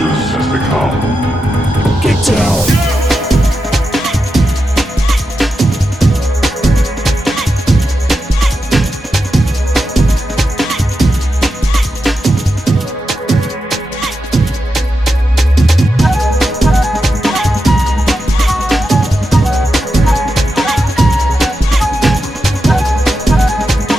creatures has become.